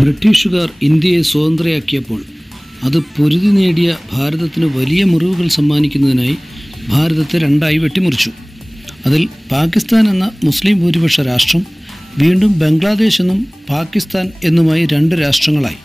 ബ്രിട്ടീഷുകാർ ഇന്ത്യയെ സ്വതന്ത്രയാക്കിയപ്പോൾ അത് പൊരുതി നേടിയ ഭാരതത്തിന് വലിയ മുറിവുകൾ സമ്മാനിക്കുന്നതിനായി ഭാരതത്തെ രണ്ടായി വെട്ടിമുറിച്ചു. അതിൽ പാകിസ്ഥാൻ എന്ന മുസ്ലിം ഭൂരിപക്ഷ രാഷ്ട്രം വീണ്ടും ബംഗ്ലാദേശ് എന്നും പാകിസ്ഥാൻ എന്നുമായി രണ്ട് രാഷ്ട്രങ്ങളായി.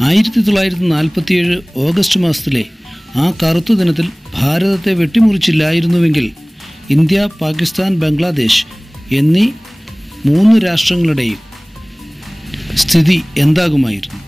ആയിരത്തി തൊള്ളായിരത്തി നാൽപ്പത്തിയേഴ് ഓഗസ്റ്റ് മാസത്തിലെ ആ കറുത്ത ദിനത്തിൽ ഭാരതത്തെ വെട്ടിമുറിച്ചില്ലായിരുന്നുവെങ്കിൽ ഇന്ത്യ പാകിസ്ഥാൻ ബംഗ്ലാദേശ് എന്നീ മൂന്ന് രാഷ്ട്രങ്ങളുടെയും സ്ഥിതി എന്താകുമായിരുന്നു?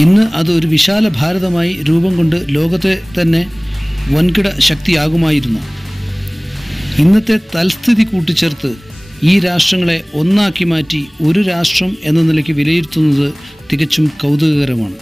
ഇന്ന് അതൊരു വിശാല ഭാരതമായി രൂപം കൊണ്ട് ലോകത്തെ തന്നെ വൻകിട ശക്തിയാകുമായിരുന്നു. ഇന്നത്തെ തൽസ്ഥിതി കൂട്ടിച്ചേർത്ത് ഈ രാഷ്ട്രങ്ങളെ ഒന്നാക്കി മാറ്റി ഒരു രാഷ്ട്രം എന്ന നിലയ്ക്ക് വിലയിരുത്തുന്നത് തികച്ചും കൗതുകകരമാണ്.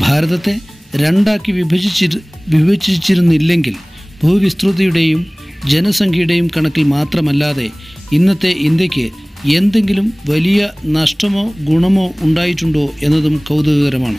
ഭാരതത്തെ രണ്ടാക്കി വിഭജിച്ചിരു വിഭജിച്ചിരുന്നില്ലെങ്കിൽ ഭൂവിസ്തൃതിയുടെയും ജനസംഖ്യയുടെയും കണക്കിൽ മാത്രമല്ലാതെ ഇന്നത്തെ ഇന്ത്യയ്ക്ക് എന്തെങ്കിലും വലിയ നഷ്ടമോ ഗുണമോ ഉണ്ടായിട്ടുണ്ടോ എന്നതും കൗതുകകരമാണ്.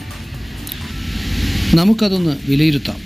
നമുക്കതൊന്ന് വിലയിരുത്താം.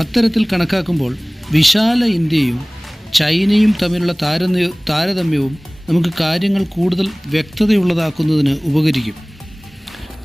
അത്തരത്തിൽ കണക്കാക്കുമ്പോൾ വിശാല ഇന്ത്യയും ചൈനയും തമ്മിലുള്ള താരതമ്യ താരതമ്യവും നമുക്ക് കാര്യങ്ങൾ കൂടുതൽ വ്യക്തതയുള്ളതാക്കുന്നതിന് ഉപകരിക്കും.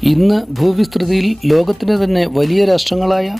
ഇന്ന് ഭൂവിസ്തൃതിയിൽ ലോകത്തിന്റെ തന്നെ വലിയ രാഷ്ട്രങ്ങളായ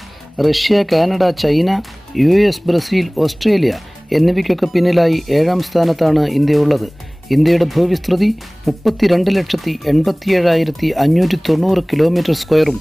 Russia Canada China U S Brazil Australia എന്നിവയ്ക്കൊക്കെ പിന്നിലായി ഏഴാം സ്ഥാനത്താണ് ഇന്ത്യ ഉള്ളത് ഇന്ത്യയുടെ ഭൂവിസ്തൃതി മുപ്പത്തിരണ്ട് ലക്ഷത്തി എൺപത്തിയേഴായിരത്തി അഞ്ഞൂറ്റി തൊണ്ണൂറ് കിലോമീറ്റർ സ്ക്വയറും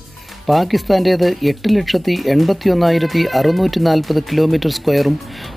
പാകിസ്ഥാന്റേത് എട്ട് ലക്ഷത്തി എൺപത്തി ഒന്നായിരത്തി അറുന്നൂറ്റി നാൽപ്പത് കിലോമീറ്റർ സ്ക്വയറും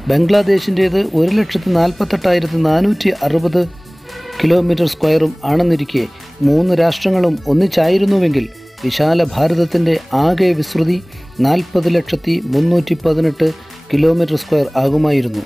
ബംഗ്ലാദേശിന്റേത് ഒരു ലക്ഷത്തി നാൽപ്പത്തെട്ടായിരത്തി നാനൂറ്റി അറുപത് കിലോമീറ്റർ സ്ക്വയറും ആണെന്നിരിക്കെ മൂന്ന് രാഷ്ട്രങ്ങളും ഒന്നിച്ചായിരുന്നുവെങ്കിൽ വിശാല ഭാരതത്തിന്റെ ആകെ വിസ്തൃതി നാൽപ്പത് ലക്ഷത്തി മുന്നൂറ്റി പതിനെട്ട് കിലോമീറ്റർ സ്ക്വയർ ആകുമായിരുന്നു.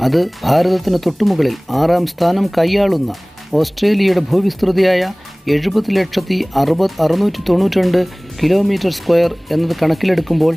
അത് ഭാരതത്തിന് തൊട്ടുമുകളിൽ ആറാം സ്ഥാനം കൈയാളുന്ന ഓസ്ട്രേലിയയുടെ ഭൂവിസ്തൃതിയായ എഴുപത് ലക്ഷത്തി അറുപത് അറുന്നൂറ്റി തൊണ്ണൂറ്റി കിലോമീറ്റർ സ്ക്വയർ എന്നത് കണക്കിലെടുക്കുമ്പോൾ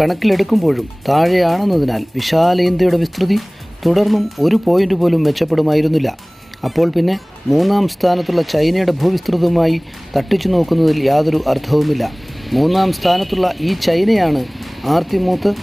കണക്കിലെടുക്കുമ്പോഴും താഴെയാണെന്നതിനാൽ വിശാല ഇന്ത്യയുടെ വിസ്തൃതി തുടർന്നും ഒരു പോയിന്റ് പോലും മെച്ചപ്പെടുമായിരുന്നില്ല. അപ്പോൾ പിന്നെ മൂന്നാം സ്ഥാനത്തുള്ള ചൈനയുടെ ഭൂവിസ്തൃതവുമായി തട്ടിച്ചു നോക്കുന്നതിൽ യാതൊരു അർത്ഥവുമില്ല. മൂന്നാം സ്ഥാനത്തുള്ള ഈ ചൈനയാണ് ആർത്തിമൂത്ത്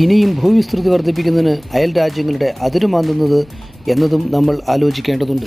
ഇനിയും ഭൂവിസ്തൃതി വർദ്ധിപ്പിക്കുന്നതിന് അയൽ രാജ്യങ്ങളുടെ അതിരുമാന്തുന്നത് എന്നതും നമ്മൾ ആലോചിക്കേണ്ടതുണ്ട്.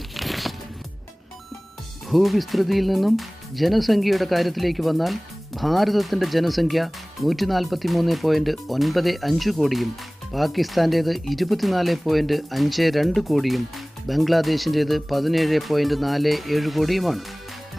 ഭൂവിസ്തൃതിയിൽ നിന്നും ജനസംഖ്യയുടെ കാര്യത്തിലേക്ക് വന്നാൽ ഭാരതത്തിന്റെ ജനസംഖ്യ നൂറ്റി നാൽപ്പത്തി മൂന്ന് പോയിന്റ് ഒൻപത് അഞ്ച് കോടിയും പാകിസ്ഥാന്റേത് ഇരുപത്തിനാല് പോയിന്റ് അഞ്ച് രണ്ട് കോടിയും ബംഗ്ലാദേശിന്റേത് പതിനേഴ് പോയിന്റ് നാല് ഏഴ് കോടിയുമാണ്.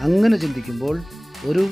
അങ്ങനെ ചിന്തിക്കുമ്പോൾ ഒരു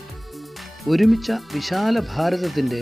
ഒരുമിച്ച വിശാല ഭാരതത്തിന്റെ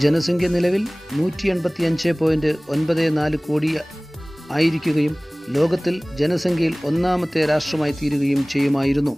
ജനസംഖ്യ നിലവിൽ നൂറ്റി എൺപത്തി അഞ്ച് പോയിന്റ് ഒൻപത് നാല് കോടി ആയിരിക്കുകയും ലോകത്തിൽ ജനസംഖ്യയിൽ ഒന്നാമത്തെ രാഷ്ട്രമായി തീരുകയും ചെയ്യുമായിരുന്നു.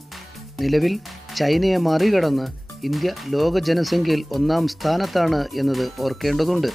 നിലവിൽ ചൈനയെ മറികടന്ന് ഇന്ത്യ ലോക ജനസംഖ്യയിൽ ഒന്നാം സ്ഥാനത്താണ് എന്നത് ഓർക്കേണ്ടതുണ്ട്.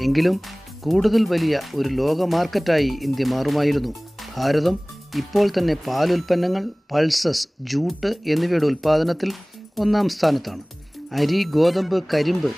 എങ്കിലും കൂടുതൽ വലിയ ഒരു ലോക മാർക്കറ്റായി ഇന്ത്യ മാറുമായിരുന്നു. ഭാരതം ഇപ്പോൾ തന്നെ പാലുൽപ്പന്നങ്ങൾ പൾസസ് ജൂട്ട് എന്നിവയുടെ ഉൽപ്പാദനത്തിൽ ഒന്നാം സ്ഥാനത്താണ്. അരി ഗോതമ്പ് കരിമ്പ്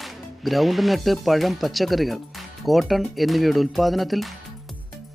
ഗ്രൗണ്ട് നട്ട് പഴം പച്ചക്കറികൾ കോട്ടൺ എന്നിവയുടെ ഉൽപ്പാദനത്തിൽ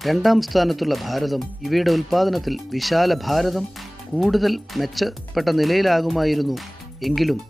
രണ്ടാം സ്ഥാനത്തുള്ള ഭാരതം ഇവയുടെ ഉൽപ്പാദനത്തിൽ വിശാല ഭാരതം കൂടുതൽ മെച്ചപ്പെട്ട നിലയിലാകുമായിരുന്നു. എങ്കിലും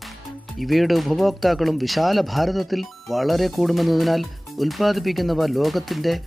ഇവയുടെ ഉപഭോക്താക്കളും വിശാല ഭാരതത്തിൽ വളരെ കൂടുമെന്നതിനാൽ ഉൽപ്പാദിപ്പിക്കുന്നവ ലോകത്തിന്റെ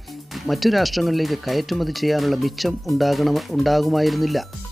മറ്റു രാഷ്ട്രങ്ങളിലേക്ക് കയറ്റുമതി ചെയ്യാനുള്ള മിച്ചം ഉണ്ടാകണ ഉണ്ടാകുമായിരുന്നില്ല.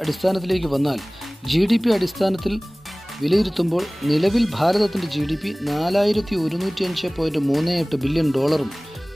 അടിസ്ഥാനത്തിലേക്ക് വന്നാൽ ജി ഡി പി അടിസ്ഥാനത്തിൽ വിലയിരുത്തുമ്പോൾ നിലവിൽ ഭാരതത്തിന്റെ ജി ഡി പി നാലായിരത്തി ഒരുന്നൂറ്റി അഞ്ച് പോയിന്റ് മൂന്ന് എട്ട് ബില്യൺ ഡോളറും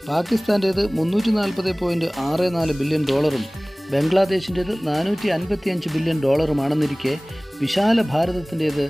പാകിസ്ഥാന്റേത് മുന്നൂറ്റി നാൽപ്പത് പോയിന്റ് ആറ് നാല് ബില്യൺ ഡോളറും ബംഗ്ലാദേശിന്റേത് നാനൂറ്റി അൻപത്തി അഞ്ച് ബില്യൺ ഡോളറുമാണെന്നിരിക്കെ വിശാല ഭാരതത്തിന്റേത്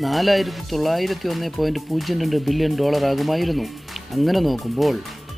നാലായിരത്തി തൊള്ളായിരത്തി ഒന്ന് പോയിന്റ് പൂജ്യം രണ്ട് ബില്യൺ ഡോളറാകുമായിരുന്നു. അങ്ങനെ നോക്കുമ്പോൾ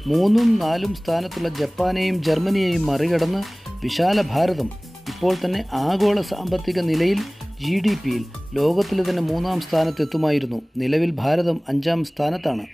മൂന്നും നാലും സ്ഥാനത്തുള്ള ജപ്പാനെയും ജർമ്മനിയെയും മറികടന്ന് വിശാല ഭാരതം ഇപ്പോൾ തന്നെ ആഗോള സാമ്പത്തിക നിലയിൽ ജി ഡി പിയിൽ ലോകത്തിൽ തന്നെ മൂന്നാം സ്ഥാനത്തെത്തുമായിരുന്നു. നിലവിൽ ഭാരതം അഞ്ചാം സ്ഥാനത്താണ്.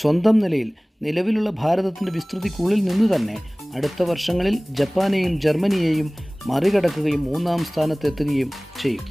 സ്വന്തം നിലയിൽ നിലവിലുള്ള ഭാരതത്തിന്റെ വിസ്തൃതിക്കുള്ളിൽ നിന്ന് തന്നെ അടുത്ത വർഷങ്ങളിൽ ജപ്പാനെയും ജർമ്മനിയെയും മറികടക്കുകയും മൂന്നാം സ്ഥാനത്തെത്തുകയും ചെയ്യും.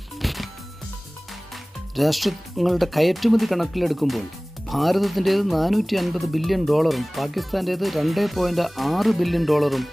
രാഷ്ട്രങ്ങളുടെ കയറ്റുമതി കണക്കിലെടുക്കുമ്പോൾ ഭാരതത്തിന്റേത് നാനൂറ്റി അൻപത് ബില്യൺ ഡോളറും പാകിസ്ഥാന്റേത് രണ്ട് പോയിന്റ് ആറ് ബില്യൺ ഡോളറും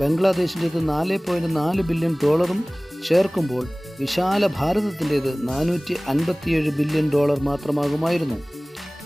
ബംഗ്ലാദേശിന്റേത് നാല് പോയിന്റ് നാല് ബില്യൺ ഡോളറും ചേർക്കുമ്പോൾ വിശാല ഭാരതത്തിന്റേത് നാനൂറ്റി അൻപത്തിയേഴ് ബില്യൺ ഡോളർ മാത്രമാകുമായിരുന്നു.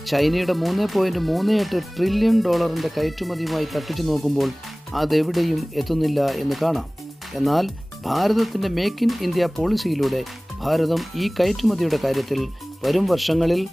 ചൈനയുടെ മൂന്ന് പോയിന്റ് മൂന്ന് എട്ട് ട്രില്യൺ ഡോളറിന്റെ കയറ്റുമതിയുമായി തട്ടിച്ചു നോക്കുമ്പോൾ അതെവിടെയും എത്തുന്നില്ല എന്ന് കാണാം. എന്നാൽ ഭാരതത്തിന്റെ മേക്ക് ഇൻ ഇന്ത്യ പോളിസിയിലൂടെ ഭാരതം ഈ കയറ്റുമതിയുടെ കാര്യത്തിൽ വരും വർഷങ്ങളിൽ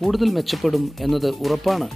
കൂടുതൽ മെച്ചപ്പെടും എന്നത് ഉറപ്പാണ്.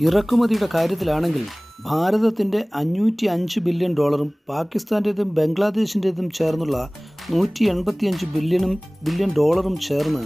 ഇറക്കുമതിയുടെ കാര്യത്തിലാണെങ്കിൽ ഭാരതത്തിന്റെ അഞ്ഞൂറ്റി അഞ്ച് ബില്യൺ ഡോളറും പാകിസ്ഥാന്റേതും ബംഗ്ലാദേശിന്റേതും ചേർന്നുള്ള നൂറ്റി എൺപത്തിയഞ്ച് ബില്യണും ബില്യൺ ഡോളറും ചേർന്ന്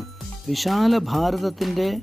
വിശാല ഭാരതത്തിന്റെ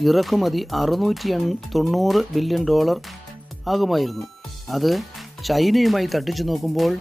ഇറക്കുമതി അറുന്നൂറ്റി എൺ തൊണ്ണൂറ് ബില്യൺ ഡോളർ ആകുമായിരുന്നു. അത് ചൈനയുമായി തട്ടിച്ചു നോക്കുമ്പോൾ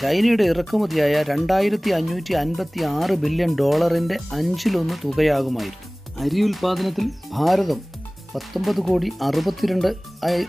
ചൈനയുടെ ഇറക്കുമതിയായ രണ്ടായിരത്തി അഞ്ഞൂറ്റി അൻപത്തി ആറ് ബില്യൺ ഡോളറിന്റെ അഞ്ചിലൊന്ന് തുകയാകുമായിരുന്നു. അരി ഉൽപ്പാദനത്തിൽ ഭാരതം പത്തൊമ്പത് കോടി അറുപത്തിരണ്ട്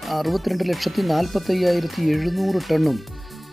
അറുപത്തിരണ്ട് ലക്ഷത്തി നാൽപ്പത്തയ്യായിരത്തി എഴുന്നൂറ് ടണ്ണും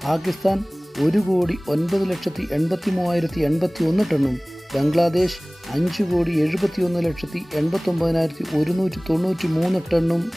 പാകിസ്ഥാൻ ഒരു കോടി ഒൻപത് ലക്ഷത്തി എൺപത്തി മൂവായിരത്തി എൺപത്തി ഒന്ന് ടണ്ണും ബംഗ്ലാദേശ് അഞ്ച് കോടി എഴുപത്തി ഒന്ന് ലക്ഷത്തി എൺപത്തൊമ്പതിനായിരത്തി ഒരുന്നൂറ്റി തൊണ്ണൂറ്റി മൂന്ന് ടണ്ണും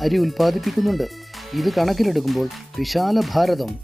അരി ഉൽപ്പാദിപ്പിക്കുന്നുണ്ട്. ഇത് കണക്കിലെടുക്കുമ്പോൾ വിശാല ഭാരതം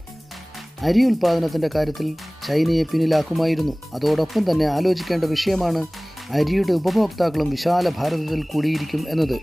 അരി ഉൽപ്പാദനത്തിന്റെ കാര്യത്തിൽ ചൈനയെ പിന്നിലാക്കുമായിരുന്നു. അതോടൊപ്പം തന്നെ ആലോചിക്കേണ്ട വിഷയമാണ് അരിയുടെ ഉപഭോക്താക്കളും വിശാല ഭാരതത്തിൽ കൂടിയിരിക്കും എന്നത്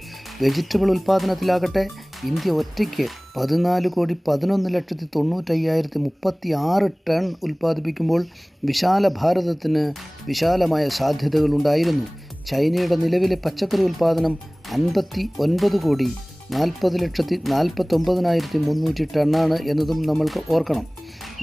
വെജിറ്റബിൾ ഉൽപ്പാദനത്തിലാകട്ടെ ഇന്ത്യ ഒറ്റയ്ക്ക് പതിനാല് കോടി പതിനൊന്ന് ലക്ഷത്തി തൊണ്ണൂറ്റയ്യായിരത്തി മുപ്പത്തി ആറ് ടൺ ഉൽപ്പാദിപ്പിക്കുമ്പോൾ വിശാല ഭാരതത്തിന് വിശാലമായ സാധ്യതകളുണ്ടായിരുന്നു. ചൈനയുടെ നിലവിലെ പച്ചക്കറി ഉൽപ്പാദനം അൻപത്തി ഒൻപത് കോടി നാൽപ്പത് ലക്ഷത്തി നാൽപ്പത്തൊമ്പതിനായിരത്തി മുന്നൂറ്റി ടണ്ണാണ് എന്നതും നമ്മൾക്ക് ഓർക്കണം.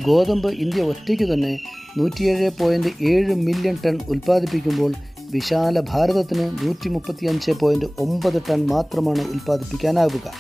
ഗോതമ്പ് ഇന്ത്യ ഒറ്റയ്ക്ക് തന്നെ നൂറ്റിയേഴ് പോയിന്റ് ഏഴ് മില്യൺ ടൺ ഉൽപ്പാദിപ്പിക്കുമ്പോൾ വിശാല ഭാരതത്തിന് നൂറ്റി മുപ്പത്തി അഞ്ച് പോയിന്റ് ഒമ്പത് ടൺ മാത്രമാണ് ഉൽപ്പാദിപ്പിക്കാനാവുക.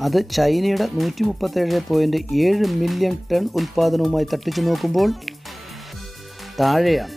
അത് ചൈനയുടെ നൂറ്റി മുപ്പത്തേഴ് പോയിന്റ് ഏഴ് മില്യൺ ടൺ ഉൽപ്പാദനവുമായി തട്ടിച്ചു നോക്കുമ്പോൾ താഴെയാണ്.